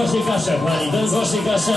właśnie kasza, pani, to jest właśnie kasza,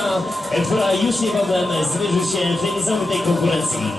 która już niebawem zmierzy się w tej niesamowitej konkurencji.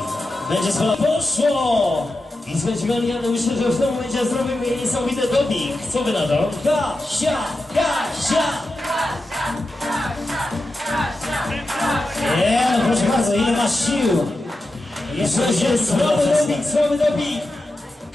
Będzie spala poszło! I słuchajcie, ja myślę, że w tym momencie zrobimy jej niesamowity doping. Co wy na to? Kasia! Kasia! Nie, proszę bardzo, ile masz sił? Jeszcze Słuchajcie, słaby doping, słaby doping!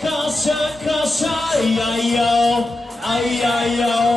Kasia, Kasia, jajo, ajajo!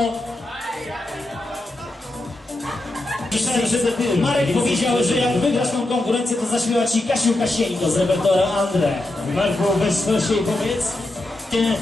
Marek powiedział, że jak wygrasz tą konkurencję, to zaśpiewa ci Kasiu Kasieńko z repertuara Andre. Marku, weź coś jej powiedz. Nie,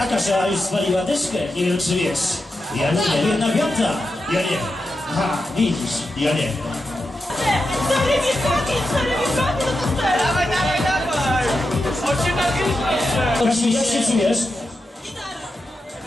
A Kasia już spaliła dyszkę, nie wiem czy wiesz. Ja nie, Jedna piąta. ja nie, Aha, widzisz. ja nie. Cztery wilkoki, cztery wilkoki do kostera! Dawaj, dawaj, dawaj! Się nagrał Kasiu, jak się czujesz?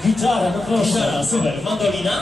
Gitara, no proszę. Gitara, super. Mandolina?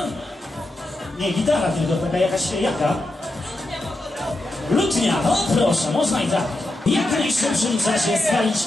Nie, gitara tylko, taka jakaś, jaka? Lutnia, o proszę, można i tak. Jak najszybszym czasie spalić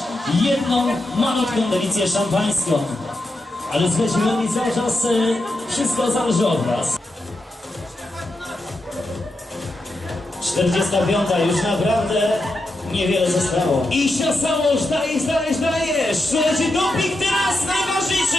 jedną malutką delicję szampańską. Ale słuchajcie, oni cały czas wszystko zależy od was. 45 już naprawdę niewiele zostało. I Samosz, dajesz, dajesz, dajesz! Słuchajcie, doping teraz najważniejszy!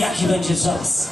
Jaki będzie czas?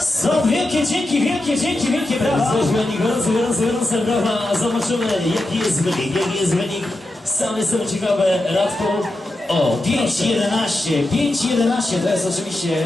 Są wielkie dzięki, wielkie dzięki, wielkie brawa. Oni gorące, gorące, gorące brawa. Zobaczymy, jaki jest wynik, jaki jest wynik. Same są ciekawe. Radku, O, 5-11, 5-11 to jest oczywiście